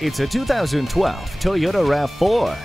It's a 2012 Toyota RAV4.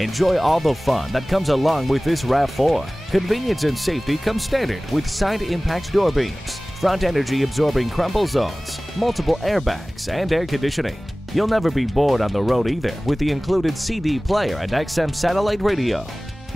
Enjoy all the fun that comes along with this RAV4. Convenience and safety come standard with side impact door beams, front energy absorbing crumple zones, multiple airbags, and air conditioning. You'll never be bored on the road either with the included CD player and XM satellite radio.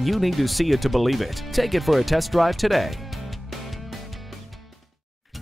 You need to see it to believe it. Take it for a test drive today.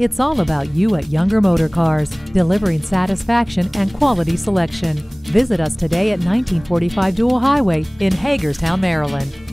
It's all about you at Younger Motor Cars, delivering satisfaction and quality selection. Visit us today at 1945 Dual Highway in Hagerstown, Maryland.